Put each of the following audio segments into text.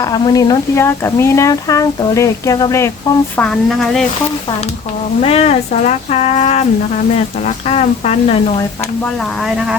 ค่ะมือนี้นนทิยากับมีแนวทางตัวเลขเกี่ยวกับเลขข้อมฝันนะคะ เลขข้อมฝันของแม่สารคามนะคะ แม่สารคามฟันหน่อยๆฟันบ่หลายนะคะ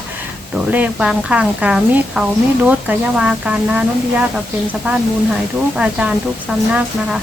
ตัวเลขบางครั้งกามีเขามีรุดกับยาวากันนะคะนนทิยากับเป็นสะพานบุญหายทุกอาจารย์ทุกสำนักนะคะ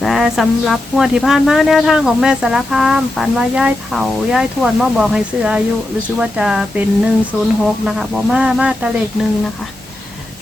แต่สำหรับงวดที่ผ่านมาแนวทางของแม่สารคามฝันว่าย่ายเถาย่ายทวดมาบอกให้ซื้ออายุ หรือซื้อว่าจะเป็นหนึ่งศูนย์หกนะคะบอมามาตะเลขหนึ่งนะคะ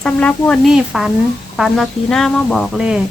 สำหรับงวดนี้ฝันฝันว่าพีหน้ามาบอกเลข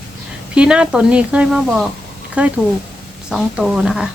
พีหน้าตนนี้เคยมาบอก เคยถูกสองโตวนะคะ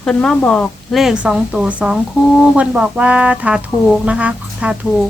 เพิ่นมาบอกเลขสองตัวสองคู่ เพิ่นบอกว่าถ้าถูกนะคะถ้าถูก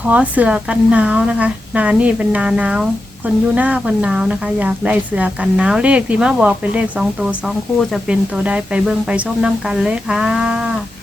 ขอเสือกันหนาวนะคะนานี่เป็นนาหนาวเพิ่นอยู่หน้าเพิ่นหนาวนะคะ อยากได้เสือกันหนาวเลขที่มาบอกเป็นเลขสองตัวสองคู่จะเป็นตัวใดไปเบิ่งไปชมน้ำกันเลยค่ะ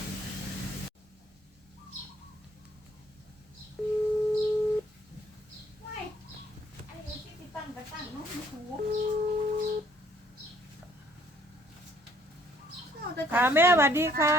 ค่ะแม่สวัสดีค่ะ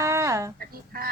สวัสดีค่ะ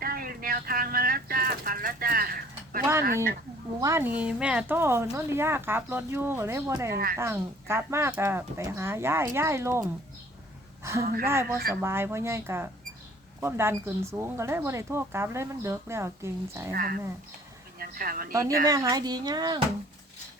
ได้แนวทางมาแล้วจ้าฝันแล้วจ้าฝัว่าค่ะนี่ว่านี่แม่โตนนทิยาขับรถอยู่เลยบ่ได้ตั้งกลับมากะไปหาย่ายย่ายลมย่ายบ่สบายเพราะย่ายกะความดันขึ้นสูงก็เลยบ่ได้โทรกลับเลยมันเดึกแล้วเกรงใจค่ะแม่เป็นยังค่ะวันนี้ตอนนี้จ้ะแม่หายดียัง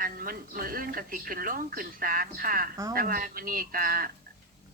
อันมันมืออื่นกับสิขึ้นลงขึ้นศาลค่ะ เอ้า แต่ว่าวันนี้ก็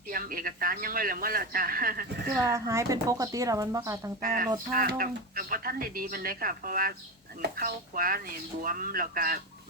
เตรียมเอกสารยังไว้แล้วเมื่อแล้วจ้าคือว่าหายเป็นปกติแล้วมันบ่ค่ะตั้งแต่รถพาลกับงกับว่าท่านได้ดีมันเลยค่ะ เพราะว่าอันเข้าขวานี่บวมแล้วก็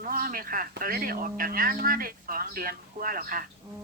งอไหมค่ะ ก็เลยได้ออกจากงานมาได้สองเดือนกว่าแล้วค่ะโอ้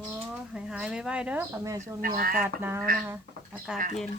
หายหายไวๆเด้อค่ะแม่ช่วงนี้อากาศหนาวนะคะ อากาศเย็น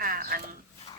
ค่ะ อัน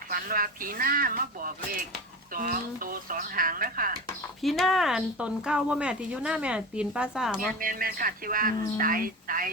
ฝันว่าผีหน้ามาบอกเลขสองอืมตัวสองหางแล้วค่ะพี่น่านตนเก้าบ่แม่ที่อยู่หน้าแม่ตีนป้าซ่าแม่บ่นแม่นแม่นค่ะที่ว่าอืมตายตาย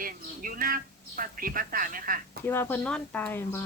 อยู่หน้า ปัดผีปัสสาไหมค่ะ ที่ว่าเพิ่นนอนตายบ่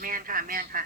แม่นค่ะ แม่นค่ะ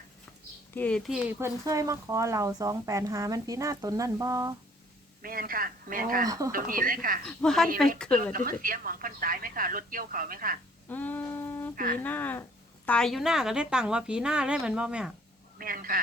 ที่ที่เพิ่นเคยมาขอเราสองแปดหามันพี่หน้าตนนั่นบ่ แม่นค่ะ แม่นค่ะโอ้ตรงนี้เลยค่ะบ้านไปเกิดแล้วมันเสียหมองพันตายไหมค่ะ รถเกี่ยวเขาไหมค่ะ อืมผีหน้า ตายอยู่หน้าก็ได้ตั้งว่าผีหน้าเลยแมันบ่แม่ แม่นค่ะ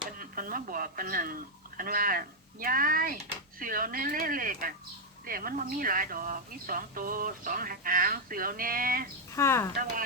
เพิ่นเพิ่นมาบอกกันนั่นคันว่า ยายเสือเอาแน่เล่เลขอะ เลขมันบ่มีหลายดอก มีสองตัวสองหางเสือเอาแน่ค่ะแต่ว่า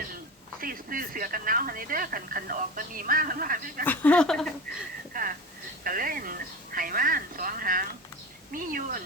สิซื้อเสือกันหนาวคันนี้เด้อคันคันออกตัวนี้มากคันว่าเด้อค่ะค่ะก็เล่นไหม่านสองหาง มีอยูน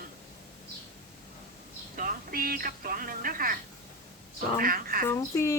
สองสี่กับสองหนึ่งนะคะสองหางค่ะสองสี่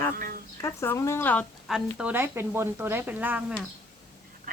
สองหนึ่งกับสองหนึ่งเราอันตัวได้เป็นบนตัวได้เป็นล่างแม่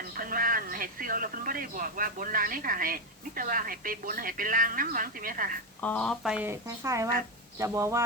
อันเพิ่นว่าอันให้เสื้อแล้วเพิ่นบ่ได้บอกว่าบนล่างนี่ค่ะให้มิแต่ว่าให้ไปบนให้ไปล่างน้ำหวังสิแม่ค่ะอ๋อไปคล้ายๆว่า จะบอกว่า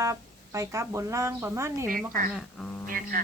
ไปกลับบนล่างประมาณนี้แม่นบ่คะแม่อ๋อแม่นค่ะ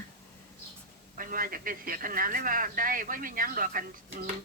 เพิ่นว่าอยากได้เสียกันน้ำเลยว่าได้บ่มีหยังดอกกันอืม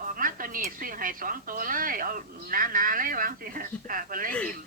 ออกมาตัวนี้ซื้อให้สองตัวเลย เอาหนาๆเลยหวังสิค่ะเพิ่นเลยยิ้ม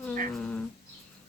อืม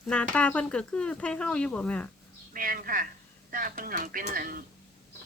หน้าตาเพิ่นก็คือไทยเฮาอยู่บ่แม่แม่นค่ะถ้าเป็นหนังเป็นอัน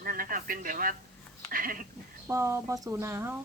นั่นนะคะเป็นแบบว่า บ่บ่สู่หน้าเฮา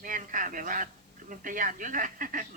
แม่นค่ะ แบบว่าเป็นประหยัดเยอะค่ะ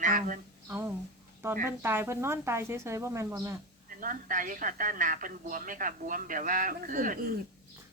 หนาเพิ่นเอ้าตอนเพิ่นตายเพิ่นนอนตายเฉยๆบ่แม่นบ่แม่เป็นนอนตายเยอะค่ะตาหนาเป็นบวมไหมค่ะบวมแบบว่ามันคืขึ้อนอืด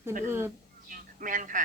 ขึ้นอืดแม่นค่ะ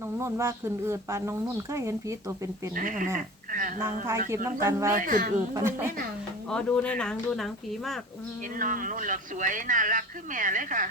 น้องนุ่นว่าขึ้นอืดปานน้องนุ่นเคยเห็นผีตัวเป็นๆเด้อค่ะแม่ค่ะนางถ่ายคลิปนำกันว่าขึ้นอืดปานเบิ่นั้งนในหนัง อ๋อดูในหนังดูหนังผีมากอืมเห็นน้องนุ่นแล้วสวยน่ารักขึ้นแม่เลยค่ะ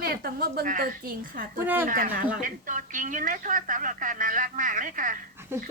แม่ต้องมาเบิ่งตัวจริงค่ะ ตัวจริงกันนะล่ะเป็นตัวจริงอยู่ในโทรศัพท์หรอกค่ะน่ารักมากเลยค่ะ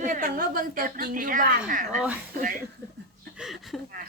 แม่ต้องมาเบิ่งตัวจริงอยู่บ้านค่ะโอ้ยสวยค่ะ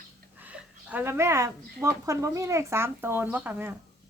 อันแล้วแม่บ่เพิ่นบ่มีเลขสามตนบ่ค่ะแม่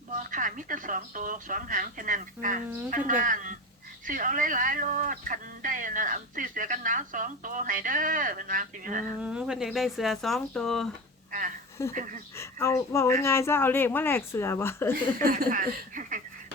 บอกค่ะมีแต่สองตัวสองหางแค่นั้นค่ะอืมท่านบ้าน ซื้อเอาหลายๆโลดคันได้นะเอาซื้อเสือกันหนาวสองตัวให้เด้อเป็นวางสิแม่อืล่ะมเพิ่นอยากได้เสือสองตัวค่ะเอาเว้าง่ายๆซะเอาเลขมาแลกเสือบ่ ค่ะ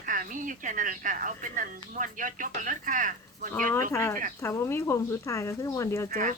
ค่ะมีอยู่แค่นั้นแหละค่ะเอาเป็นนั่นม้วนเดียวจบกันเลยค่ะม้วนอ๋เดียวอจบถ้าเลยค่ะถ้าบ่มีผมสุดท้ายก็คือมวนเดียวจบ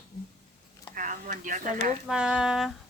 ค่ะเอาม้วนเดียวสนะรุคะปมาแม่ส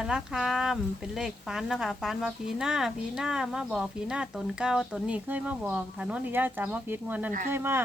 ารคาม เป็นเลขฟันนะคะฟันว่าผีหน้าผีหน้ามาบอกผีหน้าตนเก้าตนนี้เคยมาบอกถานนที่ย่าจำว่าผิดงวดนั้นเคยมา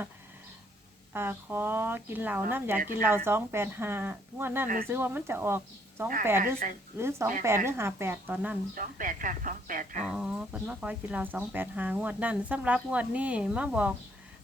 อ่าขอกินเหล้าน้ำอยากกินเหล้าสองแปดห้างวดนั้นรู้สึกว่ามันจะออกสองแปดหรือหรือสองแปดหรือห้าแปดตอนนั้นสองแปดค่ะสองแปดอ๋ค่ะอเพิ่นมาขอกินเหล้าสองแปดห้างวดนั้นสำหรับงวดนี้มาบอก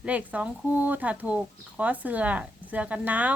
เลขสองคู่ถ้าถูกขอเสือเสื้อกันหนาว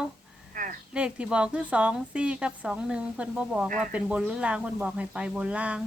ค่ะ เลขที่บอกคือสองสี่กับสองหนึ่งเพิ่นบ่บอกว่าเป็นบนหรือล่างเพิ่นบอกให้ไปบนล่าง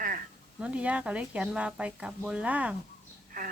ค่ะ นนทิยาก็เลยเขียนว่าไปกลับบนล่าง ค่ะ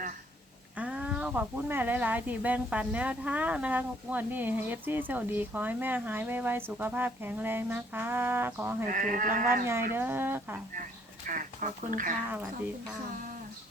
อ้าวขอบคุณแม่หลาย ๆ ที่แบ่งปันแนวทางนะคะงวดนี้ให้เอฟซีโชคดีขอให้แม่หายไวๆสุขภาพแข็งแรงนะคะ ขอให้ถูกรางวัลใหญ่เด้อค่ะ ค่ะค่ะขอบคุณค่ะสวัสขอบดีคุณ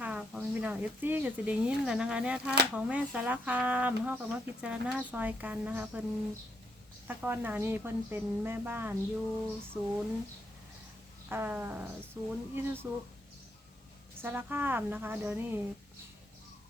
ค่ะพอมีพี่น้องเอฟซีก็จะได้ยินแล้วนะคะแนวทางของแม่สารคามเข้ากับมาพิจารณาซอยกันนะคะเพิ่นตะกอนหนานี่เพิ่นเป็นแม่บ้านอยู่ศูนย์เอ่อศูนย์อิซุซุสารคามนะคะ เดี๋ยวนี้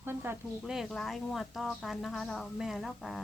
เพิ่นก็ถูกเลขร้ายงวดต่อกันนะคะ เราแม่แล้วก็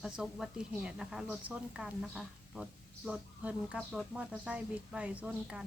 ประสบอุบัติเหตุนะคะรถชนกันนะคะรถรถเพิ่นกับรถมอเตอร์ไซค์บิ๊กไบค์ชนกัน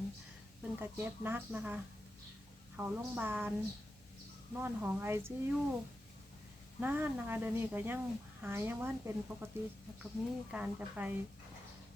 เพิ่นก็เจ็บนักนะคะ เขาโรงพยาบาลนอนห้องไอซียูนานนะคะเดี๋ยวนี้ก็ยังหายยังว่านเป็นปกติก็มีการจะไป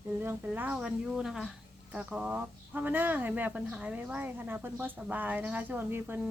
เป็นเรื่องเป็นเล่ากันอยู่นะคะก็ขอภาวนาให้แม่เพิ่นหายไวๆคณะเพิ่นบ่สบายนะคะช่วงที่เพิ่น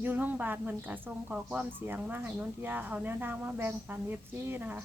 อยู่โรงพยาบาลเพิ่นก็ส่งขอความเสียงมาให้นนทิยาเอาแนวทางมาแบ่งปันเอฟซีนะคะ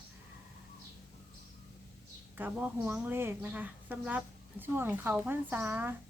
ก็บ่ห่วงเลขนะคะสำหรับช่วงเขาพรรษา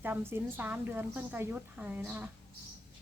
จำศีลสามเดือนเพิ่นก็หยุดใหายนะคะ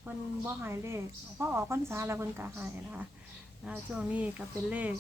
เพิ่นบ่หายเลขพอออกพรรษาแล้วเพิ่นก็หายนะคะนะช่วงนี้ก็เป็นเลข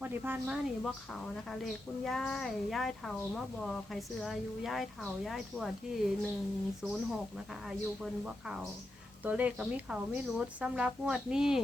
วันที่ผ่านมานี่บ่เขานะคะ เลขคุณย่ายย่ายเฒ่ามาบอกให้ซื้ออายุย่ายเฒ่าย่ายทวดที่หนึ่งศูนย์หกนะคะ อายุเพิ่นบ่เขาตัวเลขก็มีเขาไม่รู้สำหรับงวดนี้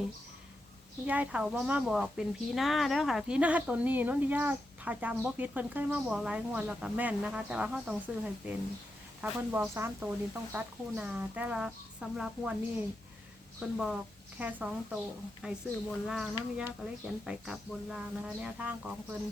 คุณยายเฒ่ามามาบอกเป็นพีหน้าเด้อค่ะพีหน้าตนนี้นนทิยาถ้าจำบ่ผิดเพิ่นเคยมาบอกหลายงวดแล้วก็แม่นนะคะ แต่ว่าเขาต้องซื้อให้เป็น ถ้าเพิ่นบอกสามตัวนี้ต้องตัดคู่นา แต่ละสำหรับงวดนี้เพิ่นบอกแค่สองตัวให้ซื้อบนล่างเน้องมิยาก็เลยเขียนไปกลับบนล่างนะคะแนวทางของเพิ่น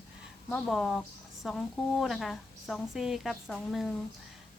มาบอกสองคู่นะคะสองสี่กับสองหนึ่ง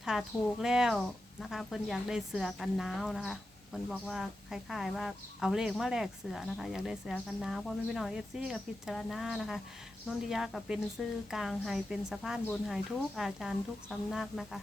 ถ้าถูกแล้วนะคะเพิ่นอยากได้เสือกันหนาวนะคะเพิ่นบอกว่าคล้ายๆว่าเอาเลขมาแลกเสือนะคะ อยากได้เสือกันหนาวเพราะไม่เป็นน้องเอฟซีกับพิจารณานะคะนนทิยาก็เป็นซื้อกลางให้เป็นสะพานบุญให้ทุกอาจารย์ทุกสำนักนะคะ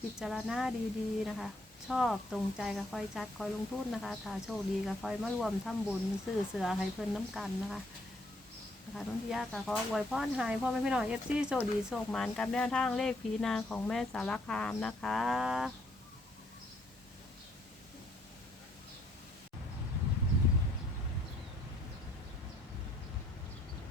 พิจารณาดีๆนะคะ ชอบตรงใจกับคอยจัดคอยลงทุนนะคะ ถ้าโชคดีกับคอยมารวมทำบุญซื้อเสือให้เพิ่นน้ำกันนะคะนะคะนุ่นที่ยากกับขออวยพรให้พ่อแม่พี่น้องเอฟซีโชคดีโชคหมานกับแนวทางเลขผีนางของแม่สารคามนะคะ